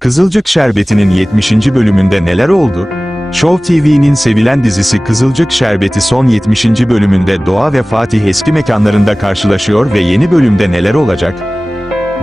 Kızılcık Şerbeti'nin 70. bölümünde neler oldu? Show TV'nin sevilen dizisi Kızılcık Şerbeti son 70. bölümünde Doğa ve Fatih eski mekanlarında karşılaşıyor ve yeni bölümde neler olacak?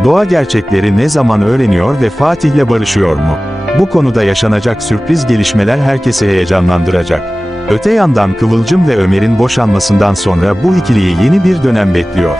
Doğa gerçekleri ne zaman öğreniyor ve Fatih'le barışıyor mu? Bu konuda yaşanacak sürpriz gelişmeler herkesi heyecanlandıracak. Öte yandan Kıvılcım ve Ömer'in boşanmasından sonra bu ikiliyi yeni bir dönem bekliyor.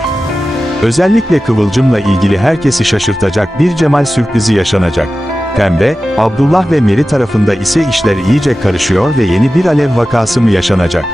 Özellikle Kıvılcım'la ilgili herkesi şaşırtacak bir Cemal sürprizi yaşanacak. Pembe, Abdullah ve Meri tarafında ise işler iyice karışıyor ve yeni bir alev vakası mı yaşanacak?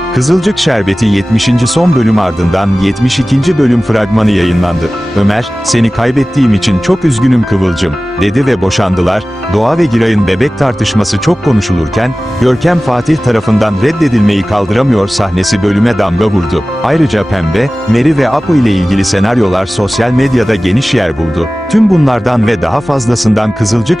Kızılcık Şerbeti 70. son bölüm ardından 72. bölüm fragmanı yayınlandı. Ömer, seni kaybettiğim için çok üzgünüm Kıvılcım, dedi ve boşandılar. Doğa ve Giray'ın bebek tartışması çok konuşulurken, Görkem Fatih tarafından reddedilmeyi kaldıramıyor sahnesi bölüme damga vurdu. Ayrıca Pembe, Meri ve Apo ile ilgili senaryolar sosyal medyada geniş yer buldu. Tüm bunlardan ve daha fazlasından Kızılcık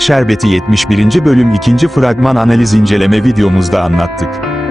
Şerbeti 71. bölüm 2. fragman analiz inceleme videomuzda anlattık.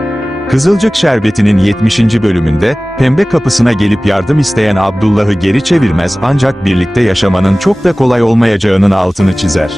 Kızılcık Şerbeti'nin 70. bölümünde, pembe kapısına gelip yardım isteyen Abdullah'ı geri çevirmez ancak birlikte yaşamanın çok da kolay olmayacağının altını çizer.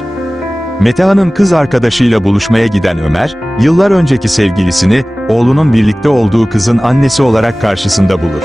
Metehan'ın kız arkadaşıyla buluşmaya giden Ömer, yıllar önceki sevgilisini, oğlunun birlikte olduğu kızın annesi olarak karşısında bulur.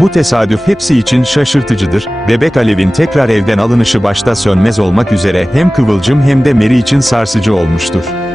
Bu tesadüf hepsi için şaşırtıcıdır, bebek Alev'in tekrar evden alınışı başta sönmez olmak üzere hem Kıvılcım hem de Meri için sarsıcı olmuştur.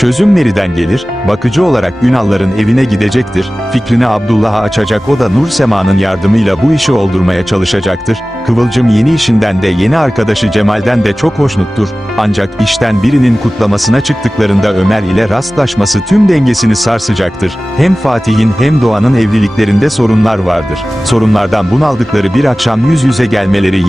Çözüm Meri'den gelir, bakıcı olarak Ünalların evine gidecektir, fikrini Abdullah'a açacak o da Nur Sema'nın yardımıyla bu işi oldurmaya çalışacaktır. Kıvılcım yeni işinden de yeni arkadaşı Cemal'den de çok hoşnuttur. Ancak işten birinin kutlamasına çıktıklarında Ömer ile rastlaşması tüm dengesini sarsacaktır. Hem Fatih'in hem Doğan'ın evliliklerinde sorunlar vardır. Sorunlardan bunaldıkları bir akşam yüz yüze gelmeleri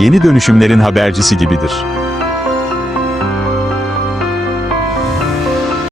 yeni dönüşümlerin habercisi gibidir.